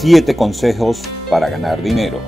7 consejos para ganar dinero.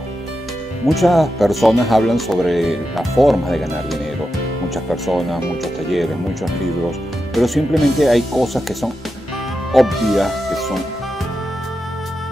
Muchas personas hablan sobre las formas de ganar dinero, muchas personas, muchos talleres, muchos libros, pero simplemente hay cosas que son obvias, que son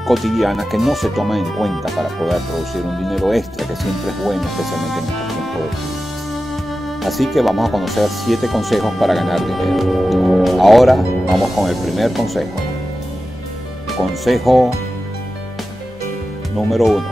cotidianas, que no se toman en cuenta para poder producir un dinero extra, que siempre es bueno, especialmente en estos tiempos de crisis. Así que vamos a conocer 7 consejos para ganar dinero. Ahora vamos con el primer consejo. Consejo número 1.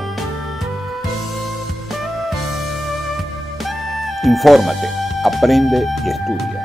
Infórmate, aprende y estudia.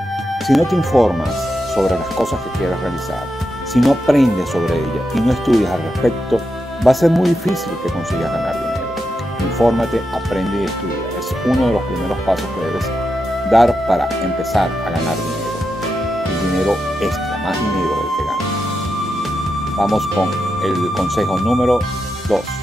Si no te informas sobre las cosas que quieres realizar, si no aprendes sobre ellas y no estudias al respecto, va a ser muy difícil que consigas ganar dinero. Infórmate, aprende y estudia. Es uno de los primeros pasos que debes dar para empezar a ganar dinero. Y dinero extra, más dinero del que ganas. Vamos con el consejo número 2.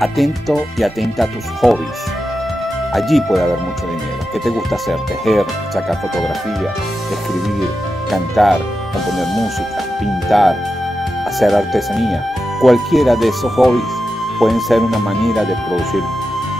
Atento y atenta a tus hobbies. Allí puede haber mucho dinero. ¿Qué te gusta hacer? Tejer, sacar fotografía, escribir, cantar, componer música, pintar, hacer artesanía. Cualquiera de esos hobbies pueden ser una manera de producir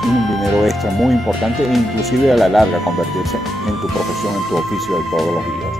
un dinero extra muy importante e inclusive a la larga convertirse en tu profesión, en tu oficio de todos los días.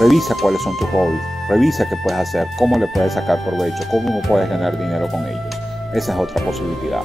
Revisa cuáles son tus hobbies, revisa qué puedes hacer, cómo le puedes sacar provecho, cómo puedes ganar dinero con ellos. Esa es otra posibilidad.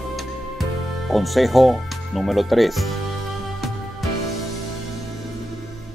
Consejo número 3.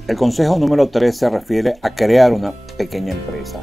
El consejo número 3 se refiere a crear una pequeña empresa.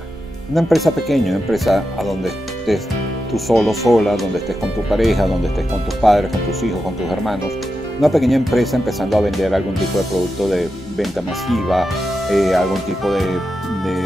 Una empresa pequeña, una empresa a donde estés tú solo, sola, donde estés con tu pareja, donde estés con tus padres, con tus hijos, con tus hermanos. Una pequeña empresa empezando a vender algún tipo de producto de venta masiva, eh, algún tipo de,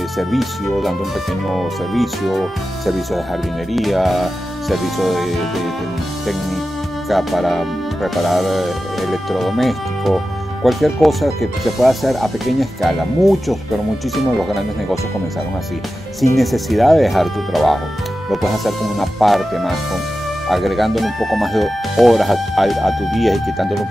servicio, dando un pequeño servicio, servicio de jardinería, servicio de, técnica para reparar eh, electrodomésticos, cualquier cosa que se pueda hacer a pequeña escala. Muchos, pero muchísimos de los grandes negocios comenzaron así, sin necesidad de dejar tu trabajo. Lo puedes hacer como una parte más, con, agregándole un poco más de horas a, tu día y quitándole un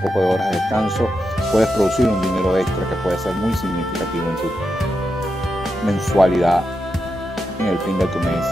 poco de horas de descanso, puedes producir un dinero extra que puede ser muy significativo en tu mensualidad, en el fin de tu mes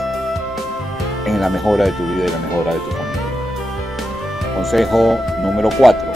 en la mejora de tu vida y la mejora de tu familia. Consejo número 4.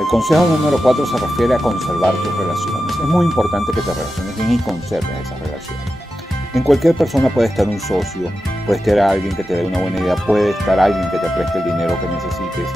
El consejo número 4 se refiere a conservar tus relaciones. Es muy importante que te relaciones bien y conserves esas relaciones. En cualquier persona puede estar un socio, puede estar alguien que te dé una buena idea, puede estar alguien que te preste el dinero que necesites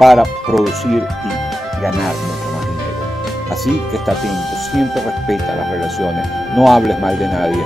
para producir y ganar mucho más dinero. Así que está atento, siempre respeta las relaciones, no hables mal de nadie,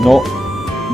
no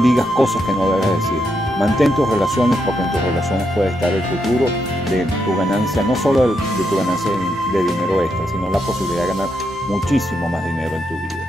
digas cosas que no debes decir. Mantén tus relaciones porque en tus relaciones puede estar el futuro de tu ganancia, no solo de, tu ganancia de, dinero extra, sino la posibilidad de ganar muchísimo más dinero en tu vida.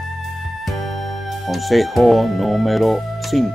Consejo número 5.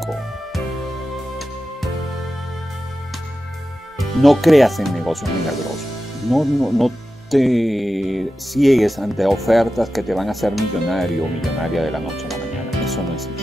No creas en negocios milagrosos. No, no, no te ciegues ante ofertas que te van a hacer millonario o millonaria de la noche a la mañana. Eso no existe.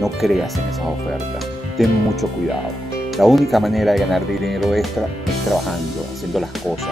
No creas en esas ofertas. Ten mucho cuidado. La única manera de ganar dinero extra es trabajando, haciendo las cosas,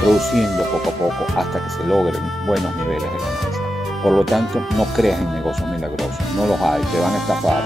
produciendo poco a poco hasta que se logren buenos niveles de ganancia. Por lo tanto, no creas en negocios milagrosos. No los hay. Te van a estafar.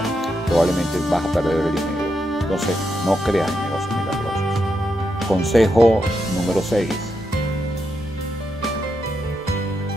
Probablemente vas a perder el dinero. Entonces, no creas en negocios milagrosos. Consejo número 6.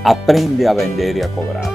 Aprende a vender y a cobrar.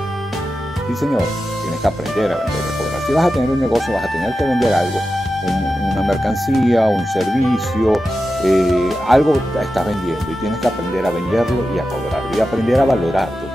Sí, señor tienes que aprender a vender y a cobrar. Si vas a tener un negocio, vas a tener que vender algo, un, una mercancía, un servicio, eh, algo estás vendiendo y tienes que aprender a venderlo y a cobrarlo y aprender a valorar tu trabajo.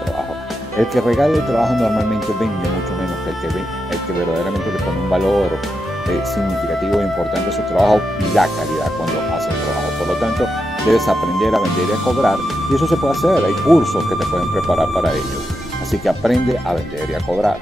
El que regala el trabajo normalmente vende mucho menos que el que, el que verdaderamente le pone un valor eh, significativo e importante a su trabajo y da calidad cuando hace el trabajo. Por lo tanto, debes aprender a vender y a cobrar y eso se puede hacer. Hay cursos que te pueden preparar para ello. Así que aprende a vender y a cobrar.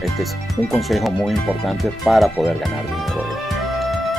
Este es un consejo muy importante para poder ganar dinero.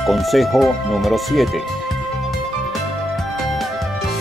Consejo número 7.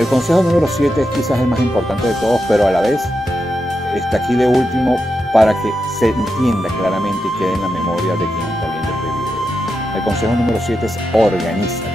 El consejo número 7 es quizás el más importante de todos, pero a la vez está aquí de último para que se entienda claramente y quede en la memoria de quien está viendo este video. El consejo número 7 es organízate.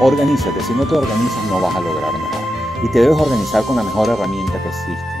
Organízate. Si no te organizas no vas a lograr nada. Y te debes organizar con la mejor herramienta que existe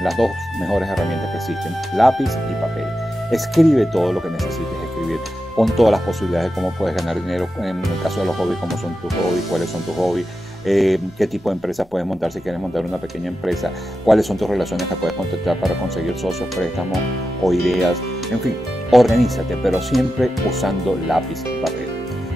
las dos mejores herramientas que existen, lápiz y papel. Escribe todo lo que necesites escribir, con todas las posibilidades de cómo puedes ganar dinero, en el caso de los hobbies, cómo son tus hobbies, cuáles son tus hobbies, eh, qué tipo de empresas puedes montar si quieres montar una pequeña empresa, cuáles son tus relaciones que puedes contactar para conseguir socios, préstamos o ideas, en fin, organízate, pero siempre usando lápiz y papel.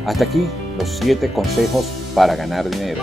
Hasta aquí los 7 consejos para ganar dinero.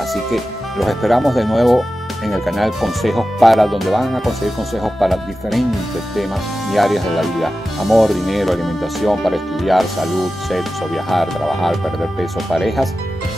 Así que los esperamos de nuevo en el canal Consejos para, donde van a conseguir consejos para diferentes temas y áreas de la vida. Amor, dinero, alimentación, para estudiar, salud, sexo, viajar, trabajar, perder peso, parejas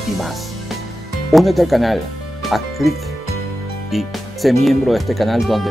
y más. Únete al canal, haz clic y sé miembro de este canal donde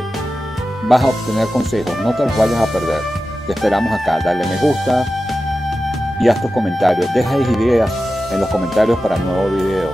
vas a obtener consejos. No te los vayas a perder. Te esperamos acá. Dale me gusta y haz tus comentarios. Deja ideas en los comentarios para nuevos videos.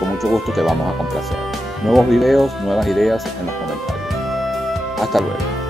Con mucho gusto te vamos a complacer. Nuevos videos, nuevas ideas en los comentarios. Hasta luego.